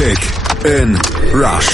Kick in Rush.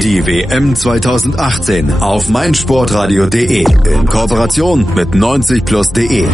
Die WM 2018 auf meinsportradio.de in Kooperation mit 90plus.de.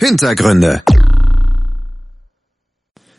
Hintergründe.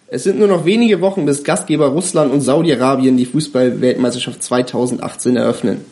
Es sind nur noch wenige Wochen, bis Gastgeber Russland und Saudi-Arabien die Fußball-Weltmeisterschaft 2018 eröffnen.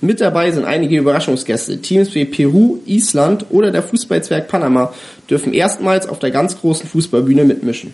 Mit dabei sind einige Überraschungsgäste. Teams wie Peru, Island oder der Fußballzwerg Panama dürfen erstmals auf der ganz großen Fußballbühne mitmischen.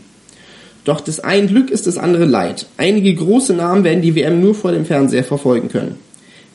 Doch das ein Glück ist das andere Leid. Einige große Namen werden die WM nur vor dem Fernseher verfolgen können.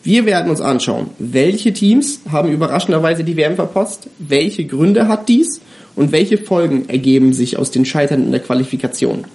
Wir werden uns anschauen, welche Teams haben überraschenderweise die WM verpotzt, welche Gründe hat dies und welche Folgen ergeben sich aus den Scheitern in der Qualifikation.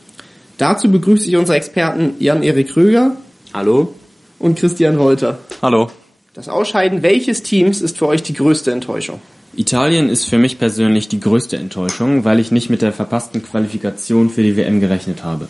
Dazu begrüße ich unsere Experten Jan-Erik Kröger. Hallo. Und Christian Wolter. Hallo. Das Ausscheiden welches Teams ist für euch die größte Enttäuschung? Italien ist für mich persönlich die größte Enttäuschung, weil ich nicht mit der verpassten Qualifikation für die WM gerechnet habe.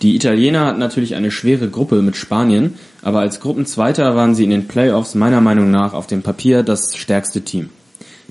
Die Italiener hatten natürlich eine schwere Gruppe mit Spanien, aber als Gruppenzweiter waren sie in den Playoffs meiner Meinung nach auf dem Papier das stärkste Team.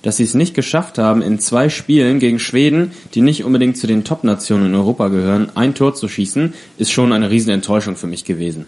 Dass sie es nicht geschafft haben, in zwei Spielen gegen Schweden, die nicht unbedingt zu den Top-Nationen in Europa gehören, ein Tor zu schießen, ist schon eine Riesenenttäuschung für mich gewesen.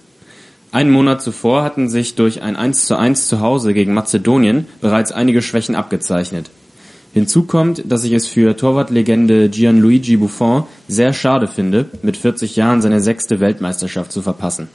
Einen Monat zuvor hatten sich durch ein 1 zu 1 zu Hause gegen Mazedonien bereits einige Schwächen abgezeichnet. Hinzu kommt, dass ich es für Torwartlegende Gianluigi Buffon sehr schade finde, mit 40 Jahren seine sechste Weltmeisterschaft zu verpassen.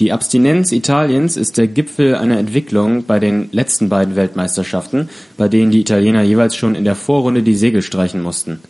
Die Abstinenz Italiens ist der Gipfel einer Entwicklung bei den letzten beiden Weltmeisterschaften, bei denen die Italiener jeweils schon in der Vorrunde die Segel streichen mussten.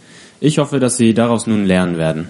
Ich hoffe, dass sie daraus nun lernen werden.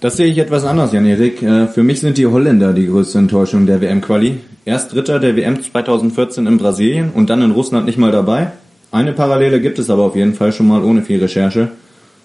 Das sehe ich etwas anders, Jan-Erik. Äh, für mich sind die Holländer die größte Enttäuschung der WM-Quali. Erst Dritter der WM 2014 in Brasilien und dann in Russland nicht mal dabei. Eine Parallele gibt es aber auf jeden Fall schon mal ohne viel Recherche.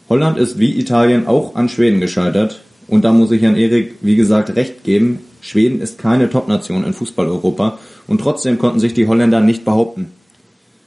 Holland ist wie Italien auch an Schweden gescheitert. Und da muss ich Jan Erik, wie gesagt, recht geben. Schweden ist keine Top-Nation in Fußball-Europa und trotzdem konnten sich die Holländer nicht behaupten.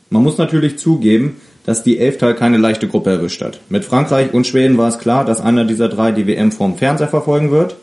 Man muss natürlich zugeben, dass die Elftal keine leichte Gruppe erwischt hat. Mit Frankreich und Schweden war es klar, dass einer dieser drei die WM vorm Fernseher verfolgen wird.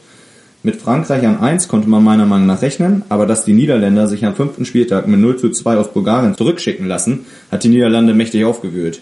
Mit Frankreich an 1 konnte man meiner Meinung nach rechnen, aber dass die Niederländer sich am fünften Spieltag mit 0 zu 2 aus Bulgarien zurückschicken lassen, hat die Niederlande mächtig aufgewühlt.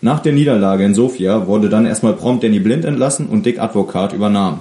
Nach der Niederlage in Sofia wurde dann erstmal prompt Danny Blind entlassen und Dick Advokat übernahm.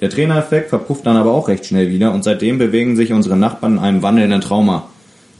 Der Trainereffekt verpufft dann aber auch recht schnell wieder und seitdem bewegen sich unsere Nachbarn in einem wandelnden Trauma.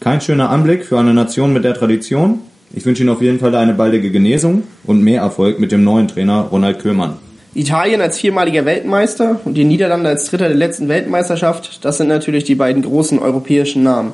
Kein schöner Anblick für eine Nation mit der Tradition, ich wünsche Ihnen auf jeden Fall eine baldige Genesung und mehr Erfolg mit dem neuen Trainer Ronald Köhlmann. Italien als viermaliger Weltmeister und die Niederlande als Dritter der letzten Weltmeisterschaft, das sind natürlich die beiden großen europäischen Namen.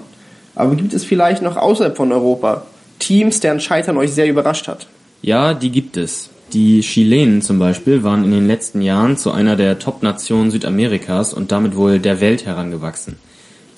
Aber gibt es vielleicht noch außerhalb von Europa Teams, deren Scheitern euch sehr überrascht hat? Ja, die gibt es. Die Chilenen zum Beispiel waren in den letzten Jahren zu einer der Top-Nationen Südamerikas und damit wohl der Welt herangewachsen.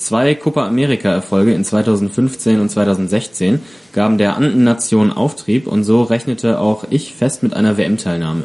Zwei Copa America Erfolge in 2015 und 2016 gaben der Anden-Nation Auftrieb und so rechnete auch ich fest mit einer WM-Teilnahme.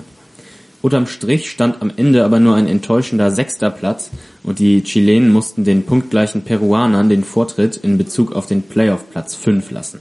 Unterm Strich stand am Ende aber nur ein enttäuschender sechster Platz und die Chilenen mussten den punktgleichen Peruanern den Vortritt in Bezug auf den Playoff-Platz 5 lassen.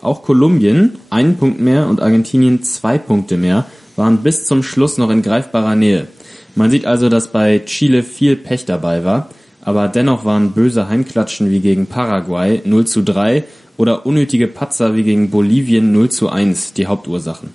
Auch Kolumbien, einen Punkt mehr und Argentinien zwei Punkte mehr, waren bis zum Schluss noch in greifbarer Nähe. Man sieht also, dass bei Chile viel Pech dabei war, aber dennoch waren böse Heimklatschen wie gegen Paraguay 0 zu 3 oder unnötige Patzer wie gegen Bolivien 0 zu 1 die Hauptursachen.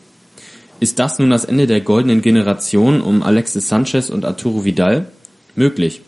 Ist das nun das Ende der goldenen Generation um Alexis Sanchez und Arturo Vidal? Möglich.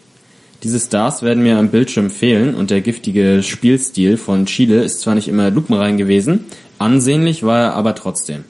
Diese Stars werden mir am Bildschirm fehlen und der giftige Spielstil von Chile ist zwar nicht immer lupenrein gewesen, ansehnlich war er aber trotzdem.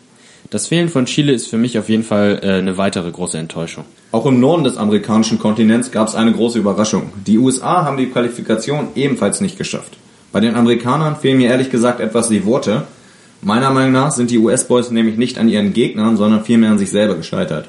Das Fehlen von Chile ist für mich auf jeden Fall äh, eine weitere große Enttäuschung. Auch im Norden des amerikanischen Kontinents gab es eine große Überraschung. Die USA haben die Qualifikation ebenfalls nicht geschafft. Bei den Amerikanern fehlen mir ehrlich gesagt etwas die Worte. Meiner Meinung nach sind die US-Boys nämlich nicht an ihren Gegnern, sondern vielmehr an sich selber gescheitert.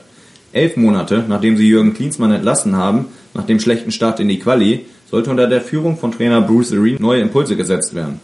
Elf Monate, nachdem sie Jürgen Klinsmann entlassen haben, nach dem schlechten Start in die Quali, sollte unter der Führung von Trainer Bruce Arena neue Impulse gesetzt werden.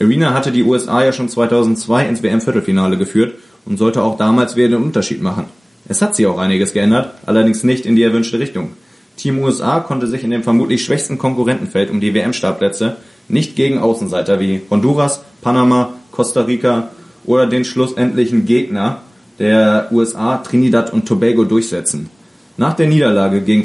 Arena hatte die USA ja schon 2002 ins WM-Viertelfinale geführt und sollte auch damals wieder den Unterschied machen. Es hat sich auch einiges geändert, allerdings nicht in die erwünschte Richtung. Team USA konnte sich in dem vermutlich schwächsten Konkurrentenfeld um die WM-Startplätze nicht gegen Außenseiter wie Honduras, Panama, Costa Rica oder den schlussendlichen Gegner der USA Trinidad und Tobago durchsetzen. Nach der Niederlage gegen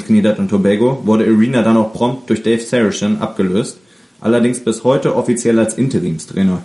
Trinidad und Tobago wurde Arena dann auch prompt durch Dave Saracen abgelöst, allerdings bis heute offiziell als Interimstrainer.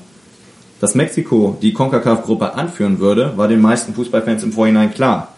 Dass Mexiko die CONCACAF-Gruppe anführen würde, war den meisten Fußballfans im Vorhinein klar.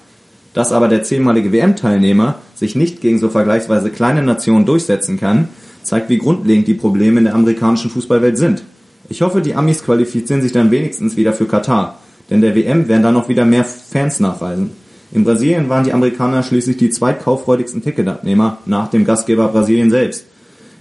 Dass aber der zehnmalige WM-Teilnehmer sich nicht gegen so vergleichsweise kleine Nationen durchsetzen kann, zeigt, wie grundlegend die Probleme in der amerikanischen Fußballwelt sind. Ich hoffe, die Amis qualifizieren sich dann wenigstens wieder für Katar, denn der WM werden dann noch wieder mehr Fans nachweisen. In Brasilien waren die Amerikaner schließlich die zweitkaufreudigsten Ticketabnehmer nach dem Gastgeber Brasilien selbst.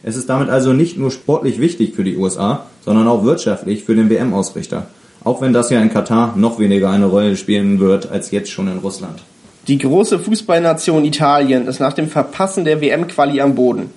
Es ist damit also nicht nur sportlich wichtig für die USA, sondern auch wirtschaftlich für den WM-Ausrichter. Auch wenn das ja in Katar noch weniger eine Rolle spielen wird als jetzt schon in Russland. Die große Fußballnation Italien ist nach dem Verpassen der WM-Quali am Boden.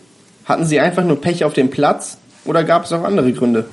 Hatten sie einfach nur Pech auf dem Platz oder gab es auch andere Gründe?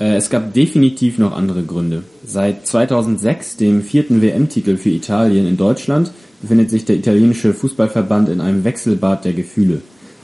Äh, es gab definitiv noch andere Gründe. Seit 2006, dem vierten WM-Titel für Italien in Deutschland, befindet sich der italienische Fußballverband in einem Wechselbad der Gefühle.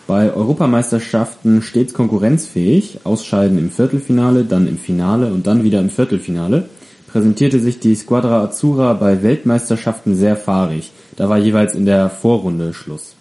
Bei Europameisterschaften stets konkurrenzfähig, Ausscheiden im Viertelfinale, dann im Finale und dann wieder im Viertelfinale, präsentierte sich die Squadra Azzurra bei Weltmeisterschaften sehr fahrig. Da war jeweils in der Vorrunde Schluss.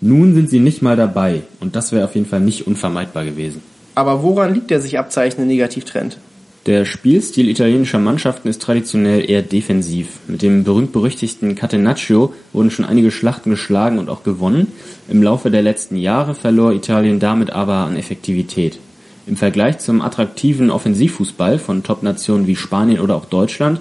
Nun sind sie nicht mal dabei und das wäre auf jeden Fall nicht unvermeidbar gewesen. Aber woran liegt der sich abzeichnende Negativtrend? Der Spielstil italienischer Mannschaften ist traditionell eher defensiv. Mit dem berühmt-berüchtigten Catenaccio wurden schon einige Schlachten geschlagen und auch gewonnen. Im Laufe der letzten Jahre verlor Italien damit aber an Effektivität. Im Vergleich zum attraktiven Offensivfußball von Top-Nationen wie Spanien oder auch Deutschland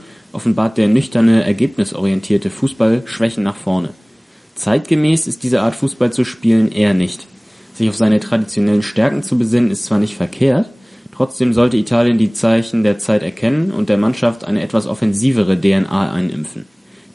offenbart der nüchterne, ergebnisorientierte Fußball Schwächen nach vorne. Zeitgemäß ist diese Art Fußball zu spielen eher nicht. Sich auf seine traditionellen Stärken zu besinnen ist zwar nicht verkehrt, trotzdem sollte Italien die Zeichen der Zeit erkennen und der Mannschaft eine etwas offensivere DNA einimpfen.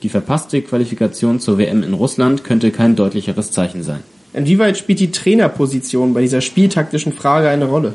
Die verpasste Qualifikation zur WM in Russland könnte kein deutlicheres Zeichen sein. Inwieweit spielt die Trainerposition bei dieser spieltaktischen Frage eine Rolle?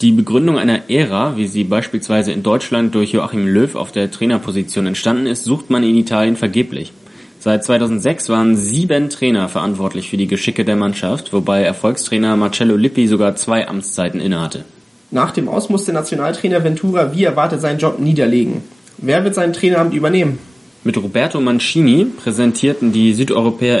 Die Begründung einer Ära, wie sie beispielsweise in Deutschland durch Joachim Löw auf der Trainerposition entstanden ist, sucht man in Italien vergeblich. Seit 2006 waren sieben Trainer verantwortlich für die Geschicke der Mannschaft, wobei Erfolgstrainer Marcello Lippi sogar zwei Amtszeiten innehatte. Nach dem Aus musste Nationaltrainer Ventura wie erwartet seinen Job niederlegen. Wer wird sein Traineramt übernehmen? Mit Roberto Mancini präsentierten die Südeuropäer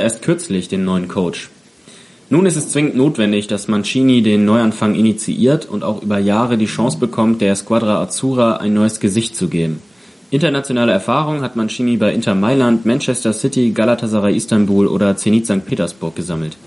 erst kürzlich den neuen Coach. Nun ist es zwingend notwendig, dass Mancini den Neuanfang initiiert und auch über Jahre die Chance bekommt, der Squadra Azzurra ein neues Gesicht zu geben. Internationale Erfahrung hat Mancini bei Inter Mailand, Manchester City, Galatasaray Istanbul oder Zenit St. Petersburg gesammelt.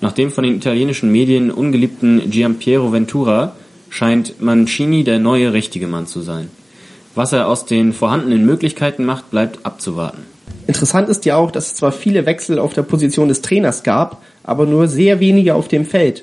Nach dem von den italienischen Medien ungeliebten Giampiero Ventura scheint Mancini der neue richtige Mann zu sein. Was er aus den vorhandenen Möglichkeiten macht, bleibt abzuwarten. Interessant ist ja auch, dass es zwar viele Wechsel auf der Position des Trainers gab, aber nur sehr wenige auf dem Feld.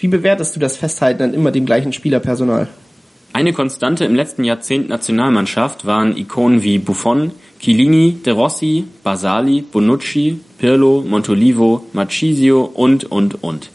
Wie bewertest du das Festhalten an immer dem gleichen Spielerpersonal? Eine Konstante im letzten Jahrzehnt Nationalmannschaft waren Ikonen wie Buffon, Chiellini, De Rossi, Basali, Bonucci, Pirlo, Montolivo, Marchisio und, und, und.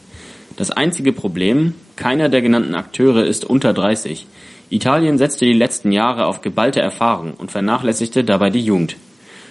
Das einzige Problem, keiner der genannten Akteure ist unter 30. Italien setzte die letzten Jahre auf geballte Erfahrung und vernachlässigte dabei die Jugend.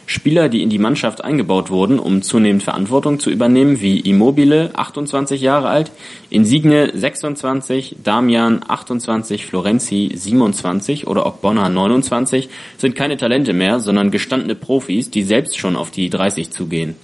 Spieler, die in die Mannschaft eingebaut wurden, um zunehmend Verantwortung zu übernehmen, wie Immobile, 28 Jahre alt, Insigne, 26, Damian, 28, Florenzi, 27 oder Bonner, 29, sind keine Talente mehr, sondern gestandene Profis, die selbst schon auf die 30 zugehen.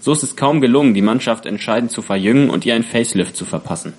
So ist es kaum gelungen, die Mannschaft entscheidend zu verjüngen und ihr ein Facelift zu verpassen.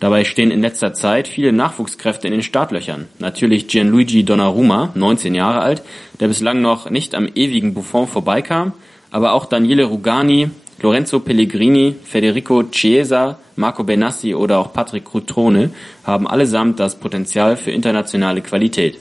Dabei stehen in letzter Zeit viele Nachwuchskräfte in den Startlöchern. Natürlich Gianluigi Donnarumma, 19 Jahre alt, der bislang noch nicht am ewigen Buffon vorbeikam, aber auch Daniele Rugani, Lorenzo Pellegrini, Federico Chiesa, Marco Benassi oder auch Patrick Cutrone haben allesamt das Potenzial für internationale Qualität.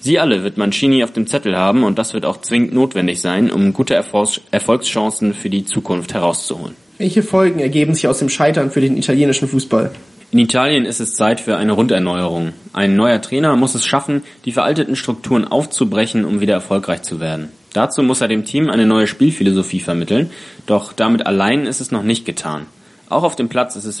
Sie alle wird Mancini auf dem Zettel haben und das wird auch zwingend notwendig sein, um gute Erfolgschancen für die Zukunft herauszuholen. Welche Folgen ergeben sich aus dem Scheitern für den italienischen Fußball? In Italien ist es Zeit für eine Runderneuerung. Ein neuer Trainer muss es schaffen, die veralteten Strukturen aufzubrechen, um wieder erfolgreich zu werden. Dazu muss er dem Team eine neue Spielphilosophie vermitteln, doch damit allein ist es noch nicht getan. Auch auf dem Platz ist es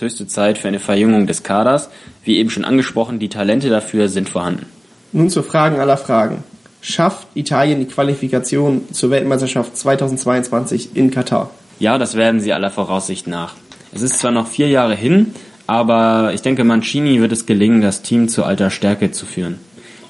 höchste Zeit für eine Verjüngung des Kaders. Wie eben schon angesprochen, die Talente dafür sind vorhanden. Nun zu Fragen aller Fragen. Schafft Italien die Qualifikation zur Weltmeisterschaft 2022 in Katar? Ja, das werden sie aller Voraussicht nach. Es ist zwar noch vier Jahre hin, aber ich denke, Mancini wird es gelingen, das Team zu alter Stärke zu führen.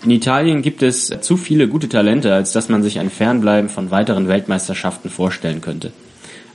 In Italien gibt es zu viele gute Talente, als dass man sich ein Fernbleiben von weiteren Weltmeisterschaften vorstellen könnte.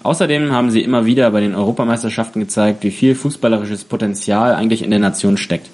Außerdem haben sie immer wieder bei den Europameisterschaften gezeigt, wie viel fußballerisches Potenzial eigentlich in der Nation steckt.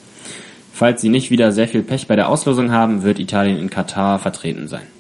Falls sie nicht wieder sehr viel Pech bei der Auslosung haben, wird Italien in Katar vertreten sein.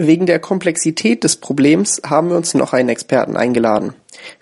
Wegen der Komplexität des Problems haben wir uns noch einen Experten eingeladen.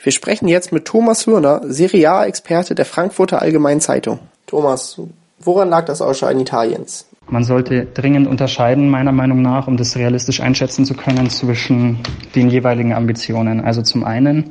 Wir sprechen jetzt mit Thomas Hürner, Serie A-Experte der Frankfurter Allgemeinen Zeitung. Thomas, woran lag das Ausscheiden Italiens? Man sollte dringend unterscheiden, meiner Meinung nach, um das realistisch einschätzen zu können, zwischen den jeweiligen Ambitionen. Also zum einen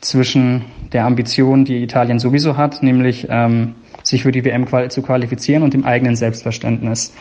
zwischen der Ambition, die Italien sowieso hat, nämlich ähm, sich für die WM zu qualifizieren und dem eigenen Selbstverständnis.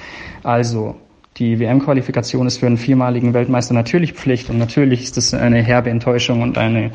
Also die WM-Qualifikation ist für einen viermaligen Weltmeister natürlich Pflicht und natürlich ist das eine herbe Enttäuschung und eine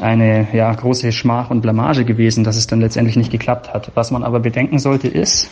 eine ja, große Schmach und Blamage gewesen, dass es dann letztendlich nicht geklappt hat. Was man aber bedenken sollte, ist,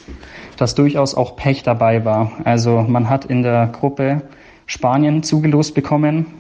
dass durchaus auch Pech dabei war. Also man hat in der Gruppe Spanien zugelost bekommen,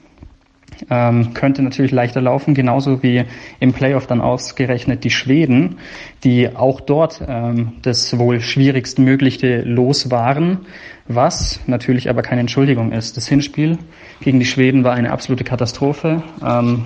ähm, könnte natürlich leichter laufen, genauso wie im Playoff dann ausgerechnet die Schweden, die auch dort ähm, das wohl schwierigstmögliche Los waren, was natürlich aber keine Entschuldigung ist. Das Hinspiel gegen die Schweden war eine absolute Katastrophe ähm,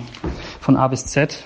von A bis Z.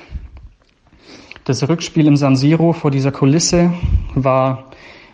Das Rückspiel im San Siro vor dieser Kulisse war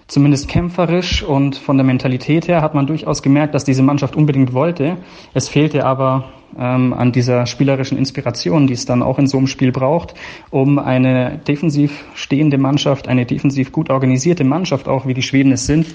zumindest kämpferisch und von der Mentalität her hat man durchaus gemerkt, dass diese Mannschaft unbedingt wollte. Es fehlte aber ähm, an dieser spielerischen Inspiration, die es dann auch in so einem Spiel braucht, um eine defensiv stehende Mannschaft, eine defensiv gut organisierte Mannschaft, auch wie die Schweden es sind,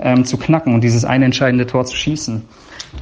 ähm, zu knacken und dieses eine entscheidende Tor zu schießen.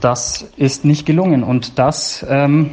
Das ist nicht gelungen und das ähm,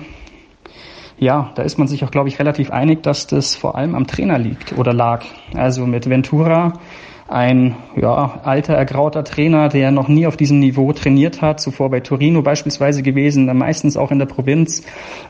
ja, da ist man sich auch, glaube ich, relativ einig, dass das vor allem am Trainer liegt oder lag. Also mit Ventura ein ja, alter, ergrauter Trainer, der noch nie auf diesem Niveau trainiert hat, zuvor bei Torino beispielsweise gewesen, dann meistens auch in der Provinz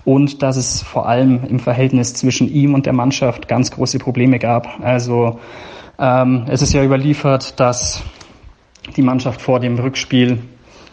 und dass es vor allem im Verhältnis zwischen ihm und der Mannschaft ganz große Probleme gab. Also ähm, es ist ja überliefert, dass die Mannschaft vor dem Rückspiel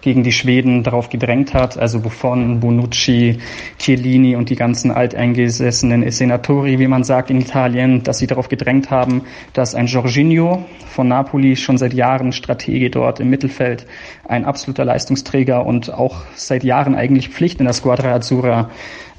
gegen die Schweden darauf gedrängt hat, also Buffon, Bonucci, Chiellini und die ganzen alteingesessenen Senatori, wie man sagt in Italien, dass sie darauf gedrängt haben, dass ein Jorginho von Napoli schon seit Jahren Stratege dort im Mittelfeld, ein absoluter Leistungsträger und auch seit Jahren eigentlich Pflicht in der Squadra Azzurra,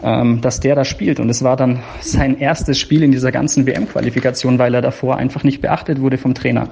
ähm, dass der da spielt. Und es war dann sein erstes Spiel in dieser ganzen WM-Qualifikation, weil er davor einfach nicht beachtet wurde vom Trainer.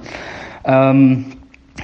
Ähm,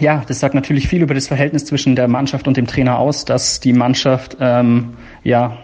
ja, das sagt natürlich viel über das Verhältnis zwischen der Mannschaft und dem Trainer aus, dass die Mannschaft ähm, ja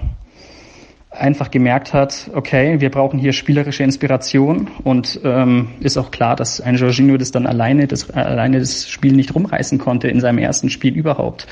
einfach gemerkt hat, okay, wir brauchen hier spielerische Inspiration und ähm, ist auch klar, dass ein Jorginho das dann alleine das alleine das Spiel nicht rumreißen konnte in seinem ersten Spiel überhaupt.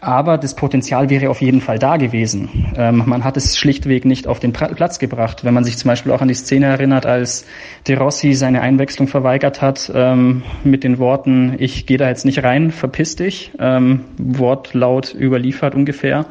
Aber das Potenzial wäre auf jeden Fall da gewesen. Ähm, man hat es schlichtweg nicht auf den Platz gebracht. Wenn man sich zum Beispiel auch an die Szene erinnert, als De Rossi seine Einwechslung verweigert hat ähm, mit den Worten, ich gehe da jetzt nicht rein, verpiss dich, ähm, Wortlaut überliefert ungefähr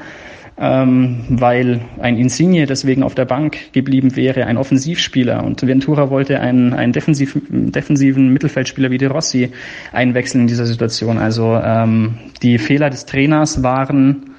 ähm, weil ein Insigne deswegen auf der Bank geblieben wäre, ein Offensivspieler. Und Ventura wollte einen, einen defensiv, defensiven Mittelfeldspieler wie De Rossi einwechseln in dieser Situation. Also ähm, die Fehler des Trainers waren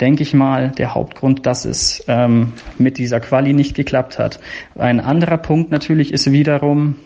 denke ich mal, der Hauptgrund, dass es ähm, mit dieser Quali nicht geklappt hat. Ein anderer Punkt natürlich ist wiederum,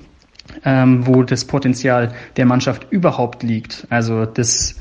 ähm, wo das Potenzial der Mannschaft überhaupt liegt. Also das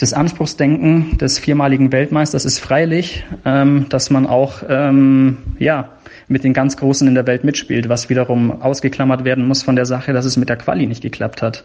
das Anspruchsdenken des viermaligen Weltmeisters ist freilich, ähm, dass man auch ähm, ja mit den ganz Großen in der Welt mitspielt, was wiederum ausgeklammert werden muss von der Sache, dass es mit der Quali nicht geklappt hat.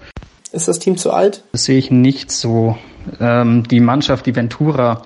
Ist das Team zu alt? Das sehe ich nicht so. Ähm, die Mannschaft, die Ventura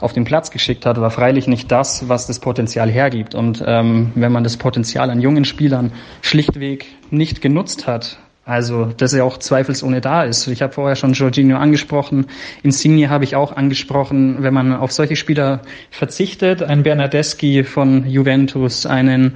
auf den Platz geschickt hat, war freilich nicht das, was das Potenzial hergibt. Und ähm, wenn man das Potenzial an jungen Spielern schlichtweg nicht genutzt hat, also, dass er auch zweifelsohne da ist. Ich habe vorher schon Jorginho angesprochen. Insigne habe ich auch angesprochen. Wenn man auf solche Spieler verzichtet, ein Bernardeschi von Juventus, einen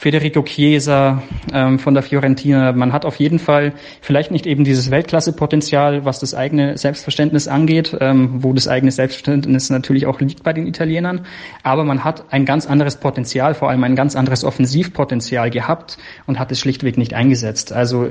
Federico Chiesa ähm, von der Fiorentina, man hat auf jeden Fall vielleicht nicht eben dieses Weltklasse-Potenzial, was das eigene Selbstverständnis angeht, ähm, wo das eigene Selbstverständnis natürlich auch liegt bei den Italienern, aber man hat ein ganz anderes Potenzial, vor allem ein ganz anderes Offensivpotenzial gehabt und hat es schlichtweg nicht eingesetzt. Also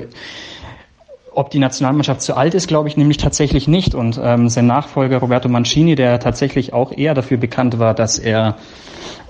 ob die Nationalmannschaft zu alt ist, glaube ich nämlich tatsächlich nicht. Und ähm, sein Nachfolger Roberto Mancini, der tatsächlich auch eher dafür bekannt war, dass er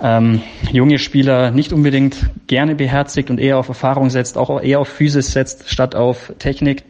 ähm, junge Spieler nicht unbedingt gerne beherzigt und eher auf Erfahrung setzt, auch eher auf Physis setzt, statt auf Technik.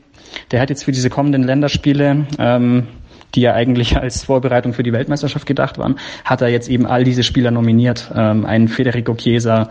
Der hat jetzt für diese kommenden Länderspiele, ähm, die ja eigentlich als Vorbereitung für die Weltmeisterschaft gedacht waren, hat er jetzt eben all diese Spieler nominiert, ähm, einen Federico Chiesa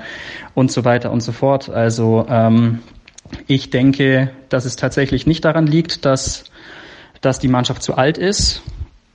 und so weiter und so fort. Also ähm, ich denke, dass es tatsächlich nicht daran liegt, dass, dass die Mannschaft zu alt ist.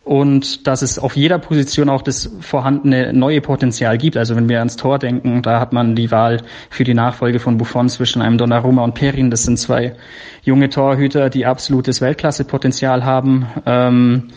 und dass es auf jeder Position auch das vorhandene neue Potenzial gibt. Also wenn wir ans Tor denken, da hat man die Wahl für die Nachfolge von Buffon zwischen einem Donnarumma und Perin. Das sind zwei junge Torhüter, die absolutes Weltklasse-Potenzial haben. Ähm,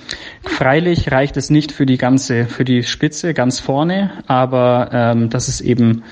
freilich reicht es nicht für die ganze, für die Spitze ganz vorne, aber ähm, das ist eben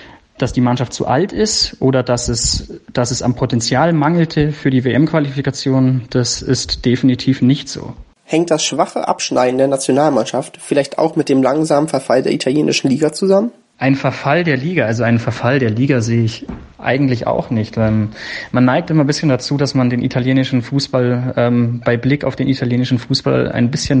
dass die Mannschaft zu alt ist oder dass es, dass es am Potenzial mangelte für die WM-Qualifikation, das ist definitiv nicht so. Hängt das schwache Abschneiden der Nationalmannschaft vielleicht auch mit dem langsamen Verfall der italienischen Liga zusammen? Ein Verfall der Liga, also einen Verfall der Liga sehe ich eigentlich auch nicht. Ähm, man neigt immer ein bisschen dazu, dass man den italienischen Fußball ähm, bei Blick auf den italienischen Fußball ein bisschen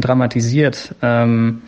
dramatisiert. Ähm,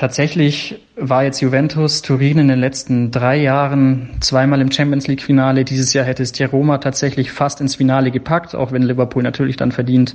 Tatsächlich war jetzt Juventus Turin in den letzten drei Jahren zweimal im Champions League Finale. Dieses Jahr hätte es die Roma tatsächlich fast ins Finale gepackt, auch wenn Liverpool natürlich dann verdient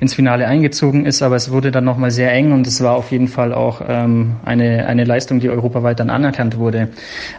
ins Finale eingezogen ist. Aber es wurde dann nochmal sehr eng und es war auf jeden Fall auch ähm, eine, eine Leistung, die europaweit dann anerkannt wurde.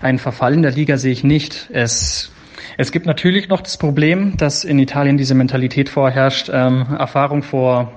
Ein Verfall in der Liga sehe ich nicht. Es es gibt natürlich noch das Problem, dass in Italien diese Mentalität vorherrscht, ähm, Erfahrung vor,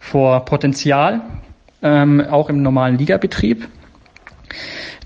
vor Potenzial ähm, auch im normalen Ligabetrieb.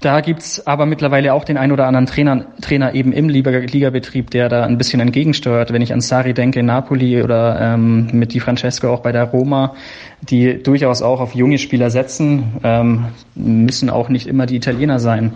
Da gibt's aber mittlerweile auch den ein oder anderen Trainer, Trainer eben im Ligabetrieb, der da ein bisschen entgegensteuert. Wenn ich an Sari denke, Napoli oder ähm, mit Di Francesco auch bei der Roma, die durchaus auch auf junge Spieler setzen, ähm, müssen auch nicht immer die Italiener sein.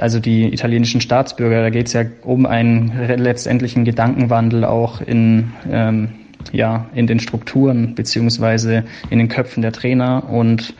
Also die italienischen Staatsbürger, da geht's ja um einen letztendlichen Gedankenwandel auch in ähm, ja, in den Strukturen beziehungsweise in den Köpfen der Trainer und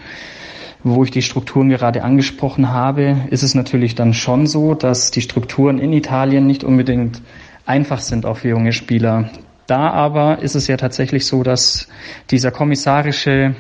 wo ich die Strukturen gerade angesprochen habe, ist es natürlich dann schon so, dass die Strukturen in Italien nicht unbedingt einfach sind auch für junge Spieler. Da aber ist es ja tatsächlich so, dass dieser kommissarische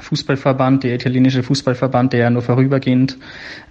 Fußballverband, der italienische Fußballverband, der ja nur vorübergehend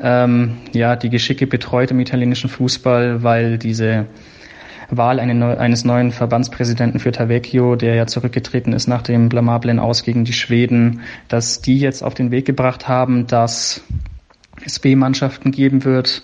ähm, ja die Geschicke betreut im italienischen Fußball, weil diese Wahl eines neuen Verbandspräsidenten für Tavecchio, der ja zurückgetreten ist nach dem blamablen Aus gegen die Schweden, dass die jetzt auf den Weg gebracht haben, dass es B-Mannschaften geben wird,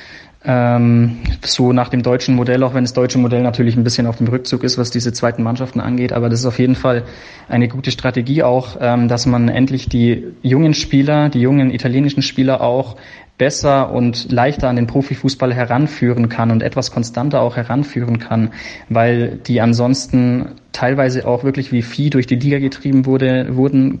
ähm, so nach dem deutschen Modell, auch wenn das deutsche Modell natürlich ein bisschen auf dem Rückzug ist, was diese zweiten Mannschaften angeht. Aber das ist auf jeden Fall eine gute Strategie auch, ähm, dass man endlich die jungen Spieler, die jungen italienischen Spieler auch besser und leichter an den Profifußball heranführen kann und etwas konstanter auch heranführen kann, weil die ansonsten teilweise auch wirklich wie Vieh durch die Liga getrieben wurde, wurden,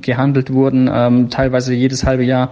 gehandelt wurden, ähm, teilweise jedes halbe Jahr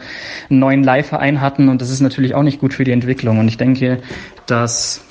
einen neuen Leihverein hatten und das ist natürlich auch nicht gut für die Entwicklung. Und ich denke, dass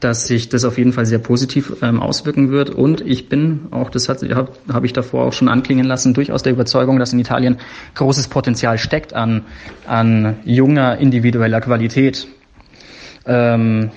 dass sich das auf jeden Fall sehr positiv ähm, auswirken wird. Und ich bin auch, das habe hab ich davor auch schon anklingen lassen, durchaus der Überzeugung, dass in Italien großes Potenzial steckt an, an junger individueller Qualität. Ähm,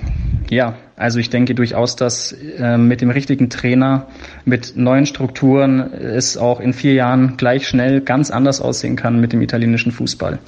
ja, also ich denke durchaus, dass äh, mit dem richtigen Trainer, mit neuen Strukturen es auch in vier Jahren gleich schnell ganz anders aussehen kann mit dem italienischen Fußball.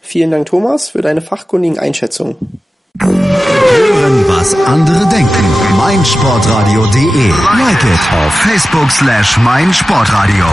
Vielen Dank, Thomas, für deine fachkundigen Einschätzungen. Hören, was andere denken. meinsportradio.de. Like it auf Facebook slash meinsportradio.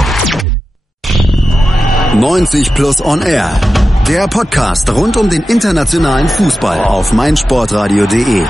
90 Plus On Air. Der Podcast rund um den internationalen Fußball auf meinsportradio.de.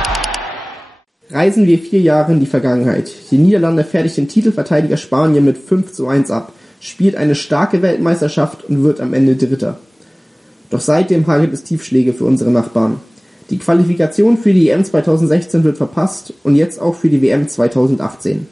Reisen wir vier Jahre in die Vergangenheit. Die Niederlande fertigt den Titelverteidiger Spanien mit 5 zu 1 ab, spielt eine starke Weltmeisterschaft und wird am Ende Dritter. Doch seitdem hagelt es Tiefschläge für unsere Nachbarn. Die Qualifikation für die EM 2016 wird verpasst und jetzt auch für die WM 2018.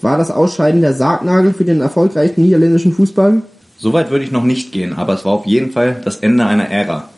War das Ausscheiden der Sargnagel für den erfolgreichen niederländischen Fußball? Soweit würde ich noch nicht gehen, aber es war auf jeden Fall das Ende einer Ära.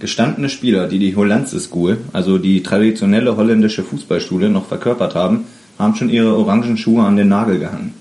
Gestandene Spieler, die die Hollandse School, also die traditionelle holländische Fußballschule, noch verkörpert haben, haben schon ihre orangen Schuhe an den Nagel gehangen.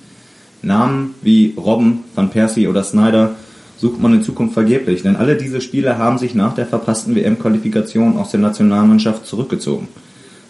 Namen wie Robben, Van Persie oder Snyder sucht man in Zukunft vergeblich, denn alle diese Spieler haben sich nach der verpassten WM-Qualifikation aus der Nationalmannschaft zurückgezogen.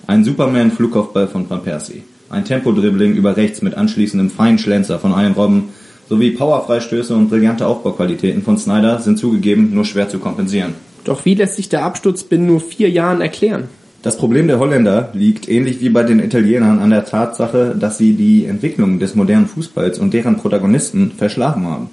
Ein Superman-Flugkopfball von Van Persie, ein Tempodribbling über rechts mit anschließendem feinen Schlenzer von Ian Robben sowie Powerfreistöße und brillante Aufbauqualitäten von Snyder sind zugegeben nur schwer zu kompensieren. Doch wie lässt sich der Absturz binnen nur vier Jahren erklären? Das Problem der Holländer liegt ähnlich wie bei den Italienern an der Tatsache, dass sie die Entwicklung des modernen Fußballs und deren Protagonisten verschlafen haben.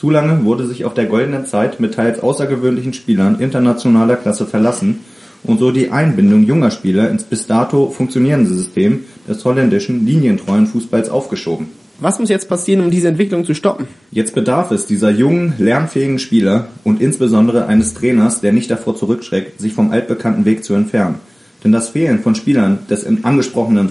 Zu lange wurde sich auf der goldenen Zeit mit teils außergewöhnlichen Spielern internationaler Klasse verlassen und so die Einbindung junger Spieler ins bis dato funktionierende System des holländischen linientreuen Fußballs aufgeschoben. Was muss jetzt passieren, um diese Entwicklung zu stoppen? Jetzt bedarf es dieser jungen, lernfähigen Spieler und insbesondere eines Trainers, der nicht davor zurückschreckt, sich vom altbekannten Weg zu entfernen. Denn das Fehlen von Spielern des angesprochenen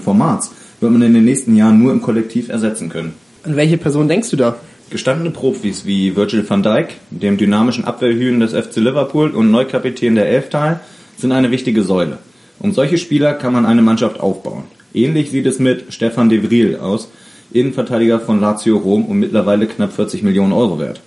Formats wird man in den nächsten Jahren nur im Kollektiv ersetzen können. An welche Person denkst du da? Gestandene Profis wie Virgil van Dijk, dem dynamischen Abwehrhühn des FC Liverpool und Neukapitän der Elftal, sind eine wichtige Säule. Um solche Spieler kann man eine Mannschaft aufbauen. Ähnlich sieht es mit Stefan de Vril aus, Innenverteidiger von Lazio Rom und mittlerweile knapp 40 Millionen Euro wert.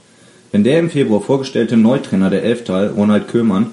Wenn der im Februar vorgestellte Neutrainer der Elftal, Ronald Köhlmann,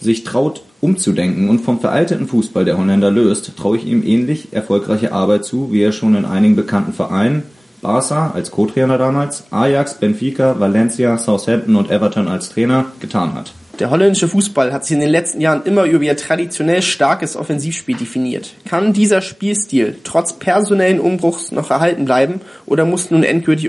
sich traut umzudenken und vom veralteten Fußball der Holländer löst, traue ich ihm ähnlich erfolgreiche Arbeit zu, wie er schon in einigen bekannten Vereinen, Barca als Co-Trainer damals, Ajax, Benfica, Valencia, Southampton und Everton als Trainer getan hat. Der holländische Fußball hat sich in den letzten Jahren immer über ihr traditionell starkes Offensivspiel definiert. Kann dieser Spielstil trotz personellen Umbruchs noch erhalten bleiben oder muss nun endgültig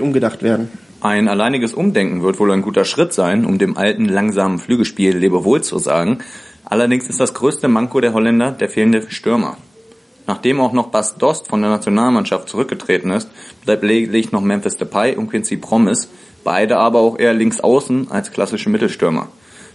umgedacht werden? Ein alleiniges Umdenken wird wohl ein guter Schritt sein, um dem alten langsamen Flügelspiel Lebewohl zu sagen. Allerdings ist das größte Manko der Holländer der fehlende Stürmer. Nachdem auch noch Bas Dost von der Nationalmannschaft zurückgetreten ist, bleibt lediglich noch Memphis Depay und Quincy Promise, beide aber auch eher links außen als klassische Mittelstürmer.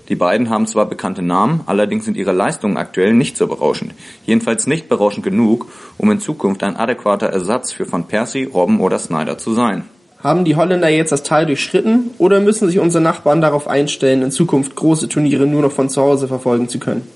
Die beiden haben zwar bekannte Namen, allerdings sind ihre Leistungen aktuell nicht so berauschend. Jedenfalls nicht berauschend genug, um in Zukunft ein adäquater Ersatz für Van Persie, Robben oder Snyder zu sein. Haben die Holländer jetzt das Tal durchschritten oder müssen sich unsere Nachbarn darauf einstellen, in Zukunft große Turniere nur noch von zu Hause verfolgen zu können?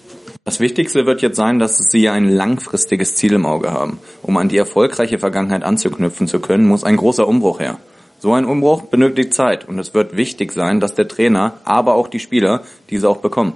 Das Wichtigste wird jetzt sein, dass sie ein langfristiges Ziel im Auge haben. Um an die erfolgreiche Vergangenheit anzuknüpfen zu können, muss ein großer Umbruch her. So ein Umbruch benötigt Zeit und es wird wichtig sein, dass der Trainer, aber auch die Spieler diese auch bekommen.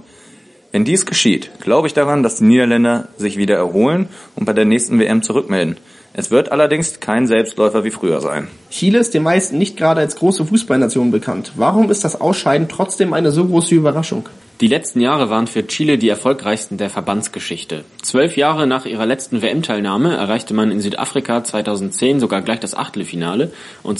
Wenn dies geschieht, glaube ich daran, dass die Niederländer sich wieder erholen und bei der nächsten WM zurückmelden. Es wird allerdings kein Selbstläufer wie früher sein. Chile ist den meisten nicht gerade als große Fußballnation bekannt. Warum ist das Ausscheiden trotzdem eine so große Überraschung? Die letzten Jahre waren für Chile die erfolgreichsten der Verbandsgeschichte. Zwölf Jahre nach ihrer letzten WM-Teilnahme erreichte man in Südafrika 2010 sogar gleich das Achtelfinale und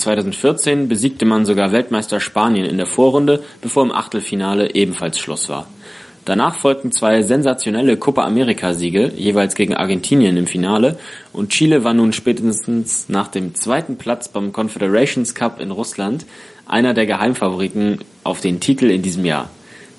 2014 besiegte man sogar Weltmeister Spanien in der Vorrunde, bevor im Achtelfinale ebenfalls Schluss war. Danach folgten zwei sensationelle Copa America-Siege, jeweils gegen Argentinien im Finale, und Chile war nun spätestens nach dem zweiten Platz beim Confederations Cup in Russland einer der Geheimfavoriten auf den Titel in diesem Jahr.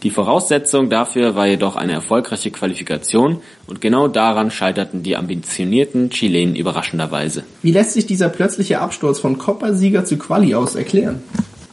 Die Voraussetzung dafür war jedoch eine erfolgreiche Qualifikation und genau daran scheiterten die ambitionierten Chilenen überraschenderweise. Wie lässt sich dieser plötzliche Absturz von Copa-Sieger zu Quali aus erklären?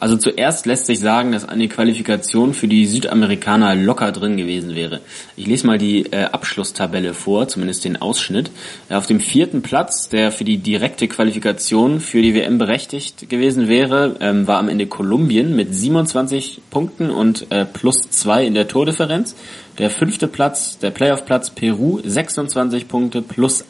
Also zuerst lässt sich sagen, dass eine Qualifikation für die Südamerikaner locker drin gewesen wäre. Ich lese mal die äh, Abschlusstabelle vor, zumindest den Ausschnitt. Auf dem vierten Platz, der für die direkte Qualifikation für die WM berechtigt gewesen wäre, ähm, war am Ende Kolumbien mit 27 Punkten und äh, plus zwei in der Tordifferenz. Der fünfte Platz, der Playoff-Platz Peru, 26 Punkte plus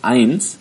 eins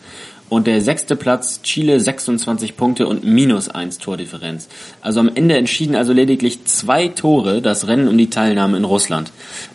und der sechste Platz Chile 26 Punkte und minus 1 Tordifferenz. Also am Ende entschieden also lediglich zwei Tore das Rennen um die Teilnahme in Russland.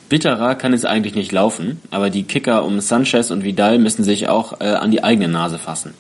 Bitterer kann es eigentlich nicht laufen, aber die Kicker um Sanchez und Vidal müssen sich auch äh, an die eigene Nase fassen.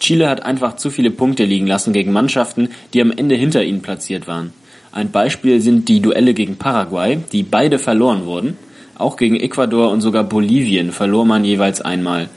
Chile hat einfach zu viele Punkte liegen lassen gegen Mannschaften, die am Ende hinter ihnen platziert waren. Ein Beispiel sind die Duelle gegen Paraguay, die beide verloren wurden. Auch gegen Ecuador und sogar Bolivien verlor man jeweils einmal.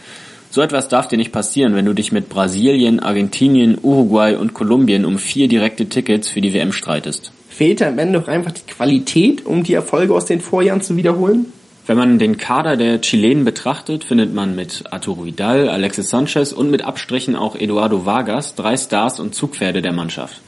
So etwas darf dir nicht passieren, wenn du dich mit Brasilien, Argentinien, Uruguay und Kolumbien um vier direkte Tickets für die WM streitest. Fehlt am Ende doch einfach die Qualität, um die Erfolge aus den Vorjahren zu wiederholen? Wenn man den Kader der Chilenen betrachtet, findet man mit Arturo Vidal, Alexis Sanchez und mit Abstrichen auch Eduardo Vargas drei Stars und Zugpferde der Mannschaft.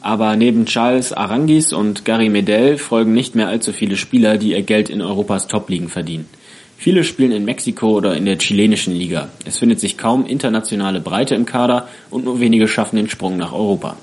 Aber neben Charles Arangis und Gary Medel folgen nicht mehr allzu viele Spieler, die ihr Geld in Europas Top-Ligen verdienen. Viele spielen in Mexiko oder in der chilenischen Liga. Es findet sich kaum internationale Breite im Kader und nur wenige schaffen den Sprung nach Europa.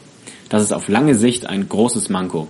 Das ist auf lange Sicht ein großes Manko.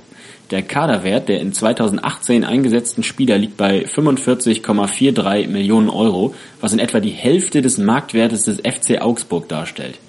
Der Kaderwert der in 2018 eingesetzten Spieler liegt bei 45,43 Millionen Euro, was in etwa die Hälfte des Marktwertes des FC Augsburg darstellt.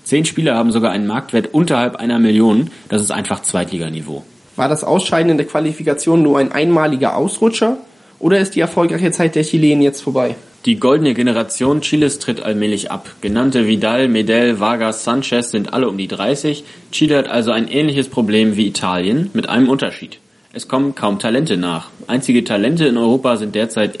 Zehn Spieler haben sogar einen Marktwert unterhalb einer Million, das ist einfach Zweitliganiveau. War das Ausscheiden in der Qualifikation nur ein einmaliger Ausrutscher oder ist die erfolgreiche Zeit der Chilenen jetzt vorbei? Die goldene Generation Chiles tritt allmählich ab. Genannte Vidal, Medel, Vargas, Sanchez sind alle um die 30. Chile hat also ein ähnliches Problem wie Italien, mit einem Unterschied. Es kommen kaum Talente nach. Einzige Talente in Europa sind derzeit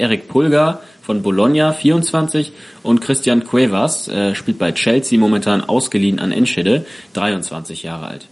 Erik Pulgar von Bologna 24 und Christian Cuevas äh, spielt bei Chelsea momentan ausgeliehen an Enschede 23 Jahre alt.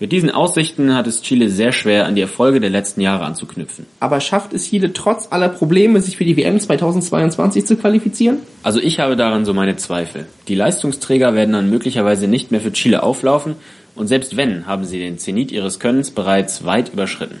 Mit diesen Aussichten hat es Chile sehr schwer, an die Erfolge der letzten Jahre anzuknüpfen. Aber schafft es Chile trotz aller Probleme, sich für die WM 2022 zu qualifizieren? Also ich habe daran so meine Zweifel. Die Leistungsträger werden dann möglicherweise nicht mehr für Chile auflaufen und selbst wenn, haben sie den Zenit ihres Könnens bereits weit überschritten.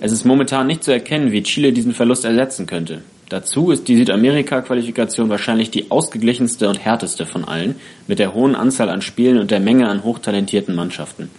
Es ist momentan nicht zu erkennen, wie Chile diesen Verlust ersetzen könnte. Dazu ist die Südamerika-Qualifikation wahrscheinlich die ausgeglichenste und härteste von allen, mit der hohen Anzahl an Spielen und der Menge an hochtalentierten Mannschaften.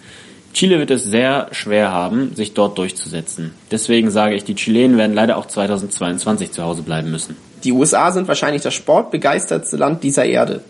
Chile wird es sehr schwer haben, sich dort durchzusetzen. Deswegen sage ich, die Chilenen werden leider auch 2022 zu Hause bleiben müssen. Die USA sind wahrscheinlich das sportbegeistertste Land dieser Erde.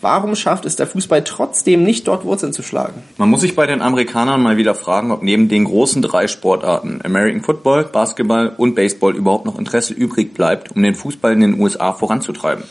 Warum schafft es der Fußball trotzdem nicht, dort Wurzeln zu schlagen? Man muss sich bei den Amerikanern mal wieder fragen, ob neben den großen drei Sportarten American Football, Basketball und Baseball überhaupt noch Interesse übrig bleibt, um den Fußball in den USA voranzutreiben.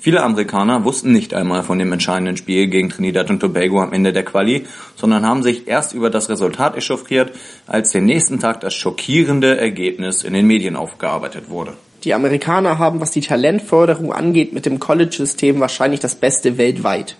Viele Amerikaner wussten nicht einmal von dem entscheidenden Spiel gegen Trinidad und Tobago am Ende der Quali, sondern haben sich erst über das Resultat echauffiert, als den nächsten Tag das schockierende Ergebnis in den Medien aufgearbeitet wurde. Die Amerikaner haben, was die Talentförderung angeht, mit dem College-System wahrscheinlich das Beste weltweit.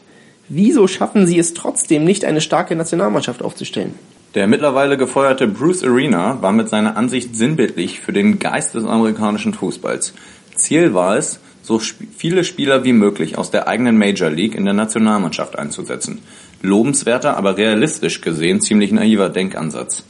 Wieso schaffen sie es trotzdem nicht, eine starke Nationalmannschaft aufzustellen? Der mittlerweile gefeuerte Bruce Arena war mit seiner Ansicht sinnbildlich für den Geist des amerikanischen Fußballs. Ziel war es, so viele Spieler wie möglich aus der eigenen Major League in der Nationalmannschaft einzusetzen. Lobenswerter, aber realistisch gesehen ziemlich naiver Denkansatz.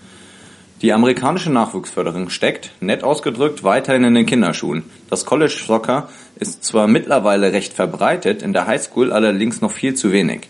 Die amerikanische Nachwuchsförderung steckt, nett ausgedrückt, weiterhin in den Kinderschuhen. Das College Soccer ist zwar mittlerweile recht verbreitet, in der Highschool allerdings noch viel zu wenig.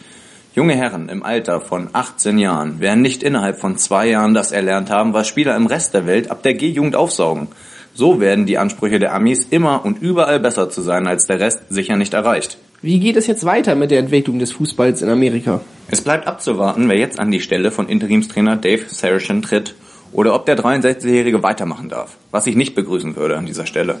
Junge Herren im Alter von 18 Jahren werden nicht innerhalb von zwei Jahren das erlernt haben, was Spieler im Rest der Welt ab der G-Jugend aufsaugen. So werden die Ansprüche der Amis immer und überall besser zu sein als der Rest sicher nicht erreicht. Wie geht es jetzt weiter mit der Entwicklung des Fußballs in Amerika? Es bleibt abzuwarten, wer jetzt an die Stelle von Interimstrainer Dave Saracen tritt oder ob der 63-Jährige weitermachen darf, was ich nicht begrüßen würde an dieser Stelle.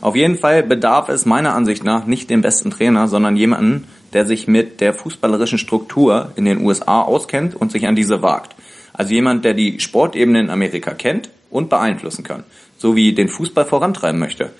Auf jeden Fall bedarf es meiner Ansicht nach nicht dem besten Trainer, sondern jemanden, der sich mit der fußballerischen Struktur in den USA auskennt und sich an diese wagt. Also jemand, der die Sportebene in Amerika kennt und beeinflussen kann sowie den Fußball vorantreiben möchte.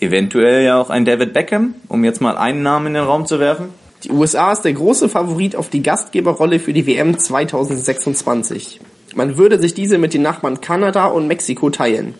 Eventuell ja auch ein David Beckham, um jetzt mal einen Namen in den Raum zu werfen. Die USA ist der große Favorit auf die Gastgeberrolle für die WM 2026. Man würde sich diese mit den Nachbarn Kanada und Mexiko teilen.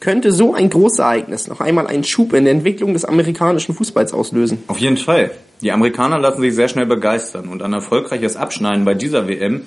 Könnte so ein Großereignis noch einmal einen Schub in der Entwicklung des amerikanischen Fußballs auslösen? Auf jeden Fall. Die Amerikaner lassen sich sehr schnell begeistern und ein erfolgreiches Abschneiden bei dieser WM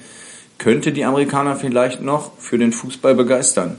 könnte die Amerikaner vielleicht noch für den Fußball begeistern.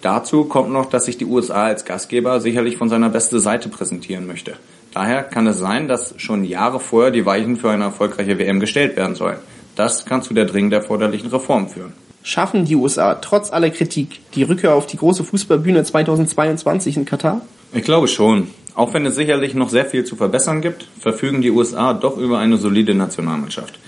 Dazu kommt noch, dass sich die USA als Gastgeber sicherlich von seiner besten Seite präsentieren möchte. Daher kann es sein, dass schon Jahre vorher die Weichen für eine erfolgreiche WM gestellt werden sollen. Das kann zu der dringend erforderlichen Reform führen. Schaffen die USA trotz aller Kritik die Rückkehr auf die große Fußballbühne 2022 in Katar? Ich glaube schon. Auch wenn es sicherlich noch sehr viel zu verbessern gibt, verfügen die USA doch über eine solide Nationalmannschaft.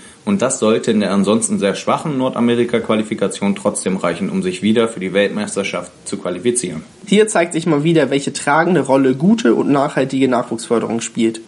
Und das sollte in der ansonsten sehr schwachen Nordamerika-Qualifikation trotzdem reichen, um sich wieder für die Weltmeisterschaft zu qualifizieren. Hier zeigt sich mal wieder, welche tragende Rolle gute und nachhaltige Nachwuchsförderung spielt.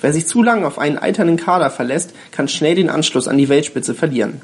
Wer sich zu lange auf einen alternden Kader verlässt, kann schnell den Anschluss an die Weltspitze verlieren.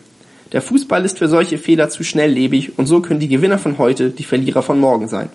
Der Fußball ist für solche Fehler zu schnelllebig und so können die Gewinner von heute die Verlierer von morgen sein.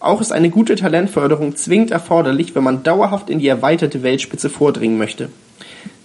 Auch ist eine gute Talentförderung zwingend erforderlich, wenn man dauerhaft in die erweiterte Weltspitze vordringen möchte.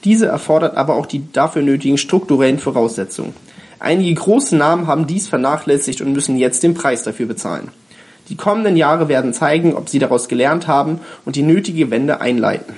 Diese erfordert aber auch die dafür nötigen strukturellen Voraussetzungen. Einige große Namen haben dies vernachlässigt und müssen jetzt den Preis dafür bezahlen. Die kommenden Jahre werden zeigen, ob sie daraus gelernt haben und die nötige Wende einleiten.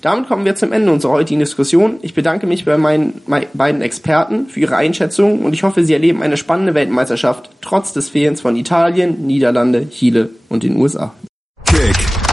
Damit kommen wir zum Ende unserer heutigen Diskussion. Ich bedanke mich bei meinen beiden Experten für ihre Einschätzung und ich hoffe, sie erleben eine spannende Weltmeisterschaft trotz des Fehlens von Italien, Niederlande, Chile und den USA. Kick